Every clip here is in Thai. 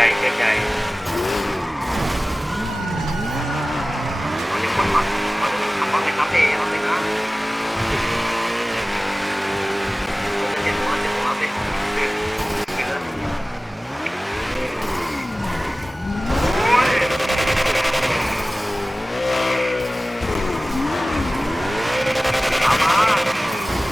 ญ่เสียใจ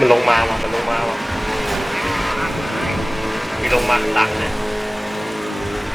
มันลงมาว่ะมันลงมาว่ะมีลงมาข้างหลังเนี่ย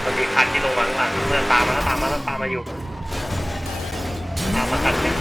มันมีคันที่ลงมาข้างหลังเมื่อตามมาแล้วตามมาแล้วตามมาอยู่ตามมาคันเนี่ย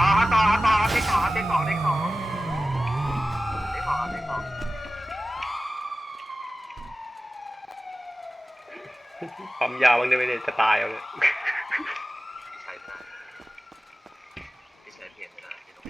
ต่อต่อต่อเทคสองเทคสองเทคสองเทคสองเทคสองความยาวมันจะไม่ได้จะตายเอาเลย พี่ชายไม่ได้พี่ชายเปลี่ยนไม่ได้พี่ต้อง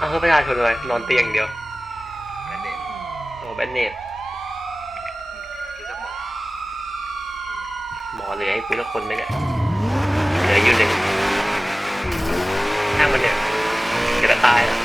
อ้าวประชาชนเลยนอนเตียงอย่างเดียวแบนเดนโอ้แบนเนตหรือจะหมอหมอเหลือให้กูละคนไหมเนี่ยเหลืออยู่หนึ่งมันเนี่ยจะตายแล้ว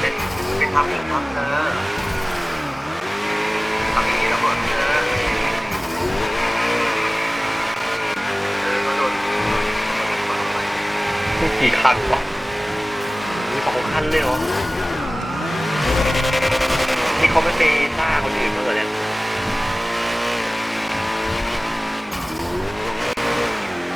เป็นเป็นทำอีกครับเธอทำอย่างนี้แล้วหมดเธอเธอก็โดนคนไป มี กี่คันวะมีสองคันเลยเหรอนี่เขาไม่ไปล่าคนอื่นมั้างเหรอเนี่ย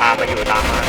ตามมาอยู่ตามมา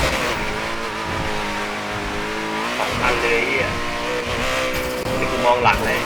สองคันเลยเฮียนี่กูมองหลังเลย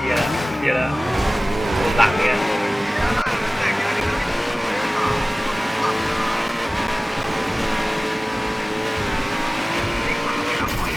เฮียละเฮียละหลังเนี่ย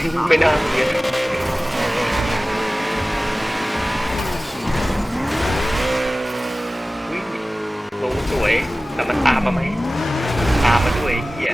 ไม่น่าเฮียอุ้ยลงสวย แต่มันตามมาไหม ตามมาด้วยไอ้เฮีย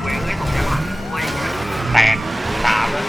เว้ยเอ้ยผมจะผ่านโอ้ย แตกสามแล้ว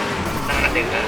หน้าหนึ่งแล้ว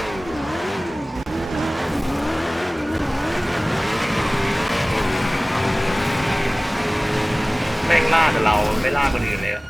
แต่เราไม่ล่าคนอื่นเลยอะ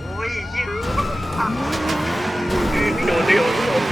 โอ้ยยิงไม่โดนไม่โดนไม่โดน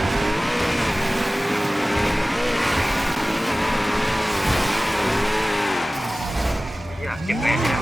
อยากเก็บแรงเนี่ย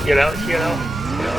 เชียร์แล้วเชียร์แล้วเชียว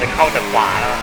จะเข้าจากขวาแล้วอะ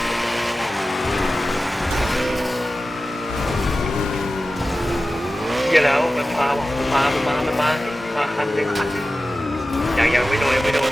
เยร์แล้วมันมาบอกมันมามันมามันมามาคันหนึ่งยังยังไม่โดนยังไม่โดน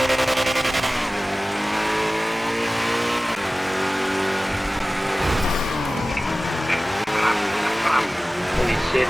โอ้ยเช็ด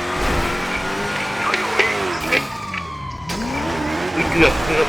เกือบเกือบ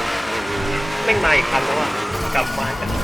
แม่มาอีกคันแล้วอะกลับมากันนี่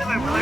อะไรอะไร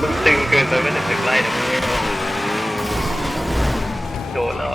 มึงตึงเกินไปไม่ได้ถึงไล่นี่ยโดนแล้ว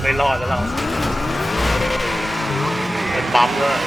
ไม่รอดแล้วเราเป็นปั๊มแล้วอะ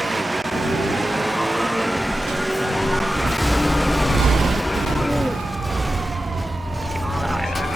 ตายแล้ว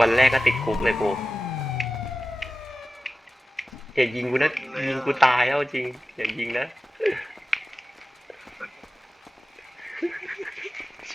วันแรกก็ติดคุกเลยกูอย่ายิงกูนะยิงกูตายแล้วจริงอย่ายิงนะ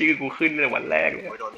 ชื่อกูขึ้นในวันแรกเลยโอ้ยโดน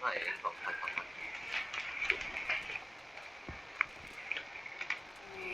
ไม่สองพันสองพัน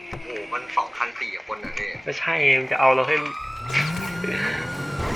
โอ้โหมันสองพันสี่คนอะพี่ไม่ใช่มันจะเอาเราให้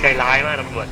ใจร้ายมากตำรวจ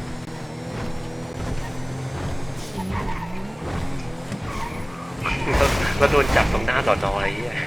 แล้วโดนจับตรงหน้าสอนออะไรเงี้ย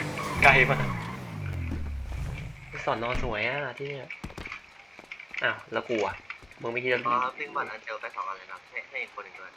ใกล้มากสอนอสวยอะที่เนี่ยอ้าวแล้วกูอะ มึงไม่คิดจะอ๋อครับซึ่งบัตรอันเจลไปสองอันเลยนะให้ให้อีกคนหนึ่งด้วย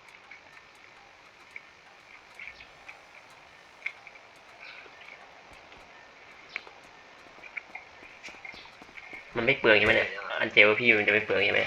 มันไม่เปลืองใช่ไหมเนี่ยอันเจลพี่มันจะไม่เปลืองใช่ไหม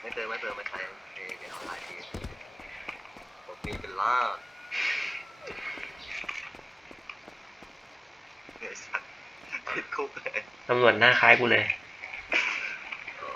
ไม่เติมไม่เติมมาใช้เอเดี๋ยวหลายทีผมมีเป็นล่าเนี่ยสัตว์ติดคุกเลยตำรวจหน้าคล้ายกูเลย โอ้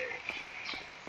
ย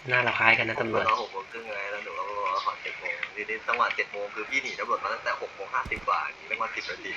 หน้าเราคล้ายกันนะตำรวจตอนหกโมงครึ่งไงแล้วหนูก็บอกว่าขอเจ็ดโมงทีนี้จังหวะเจ็ดโมงคือพี่หนีตำรวจมาตั้งแต่หกโมงห้าสิบกว่านี่ตั้งมาสิบนาที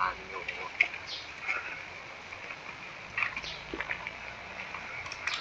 อ่านอยู่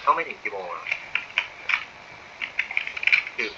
ก็ไม่ถึงกี่โมงอะคือ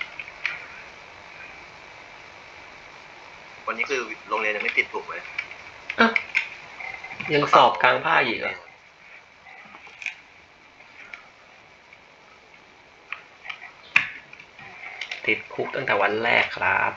วันนี้คือโรงเรียนยังไม่ปิดถูกไหม ยังสอบกลางภาคอีกเหรอติดคุกตั้งแต่วันแรกครับ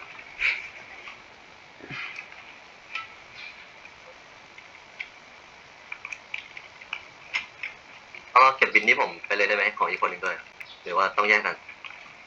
ก็เก็บบินที่ผมไปเลยได้ไหมของอีกคนหนึ่งด้วยหรือว่าต้องแยกกัน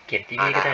เก็บที่นี่ก็ได้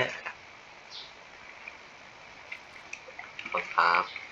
ขอบคุณครับนี่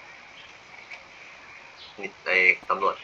ไอ้ตำรวจ